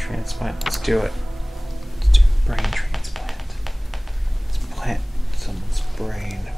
transplant. Let's do it. Let's do a brain transplant. Let's plant someone's brain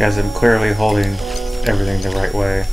Guys, I'm clearly holding everything the right way.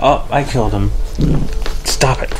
Oh, I killed him. Stop it.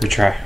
Retry. Yeah,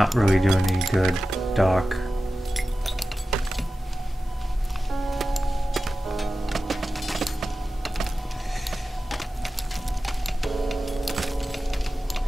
not really doing any good, Doc.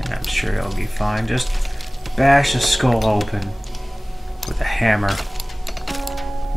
And I'm sure he'll be fine. Just bash his skull open with a hammer.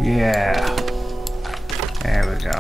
Yeah. There we go.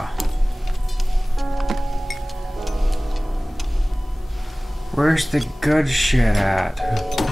Where's the good shit at?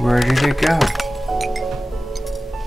Where did it go?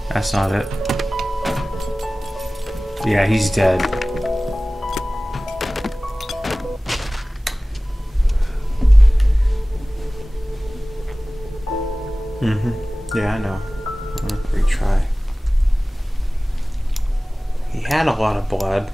That's not it. Yeah, he's dead. Mm-hmm. Yeah, I know. I'm gonna retry. He had a lot of blood.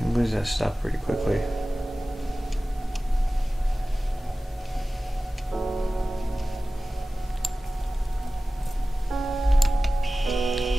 You lose that stuff pretty quickly.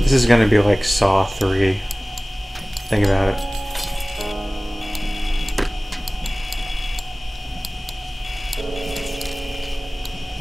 This is gonna be like Saw 3. Think about it.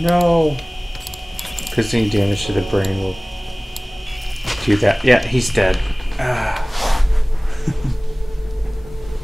No! Causing damage to the brain will do that. Yeah, he's dead. Ah.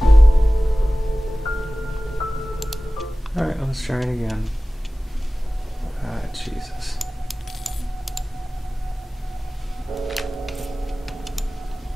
Alright, let's try it again. Ah, Jesus.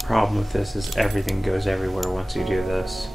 Problem with this is everything goes everywhere once you do this.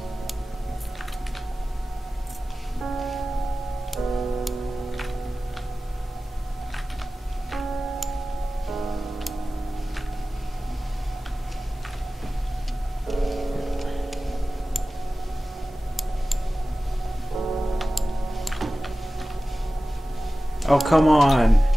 Oh, come on.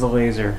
The laser.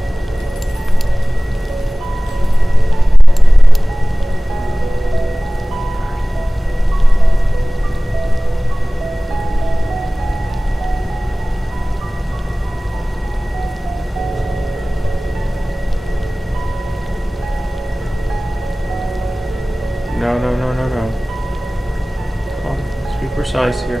Precise here.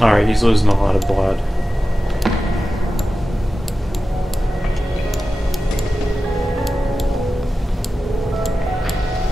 Alright, he's losing a lot of blood.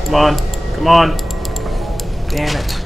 Come on, come on. Damn it.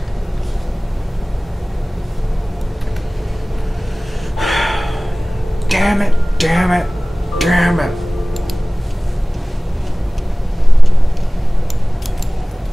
Damn it, damn it, damn it.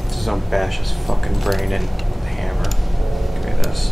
This is on bash his fucking brain in with a hammer. Give me this.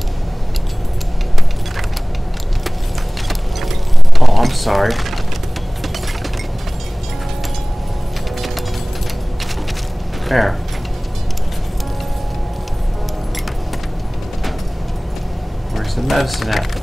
Oh, I'm sorry. There. Where's the medicine at?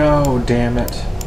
No, damn it.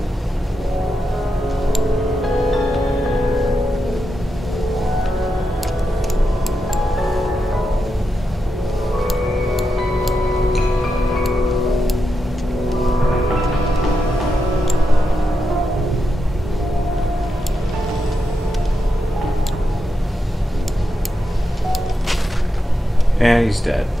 And he's dead.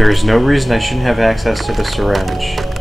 There is no reason I shouldn't have access to the syringe.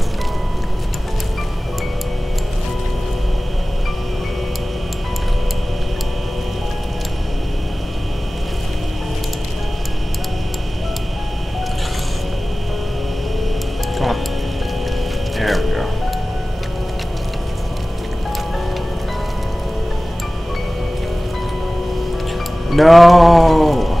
No!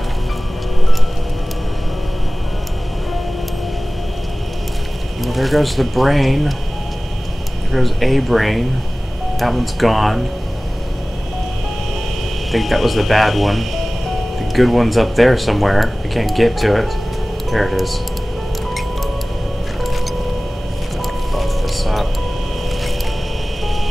Well, there goes the brain. There goes a brain. That one's gone. I think that was the bad one. The good one's up there somewhere. I can't get to it. There it is.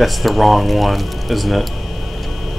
That's the wrong one, isn't it?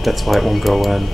That's why it won't go in.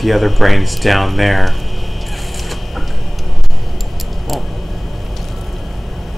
The other brain's down there. Oh.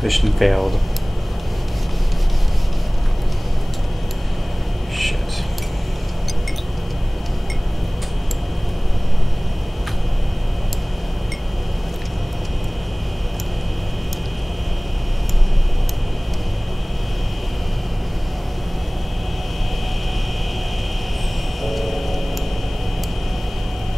Mission failed.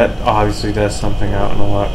That obviously does something out in the luck.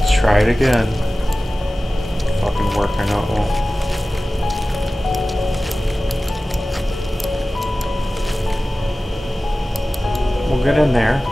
Let's try it again. Fucking work, I know won't. We'll get in there.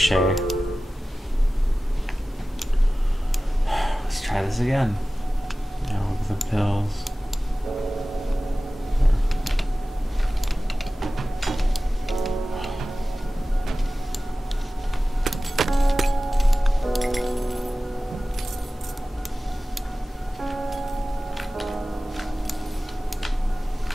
Ricochet. Let's try this again.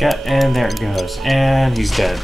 Yeah, and there it goes. And he's dead.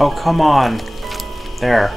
Oh, come on. There.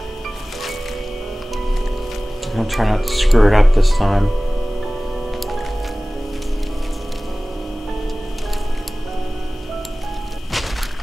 I'm gonna try not to screw it up this time.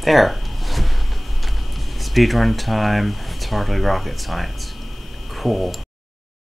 There. Speedrun time. It's hardly rocket science. Cool.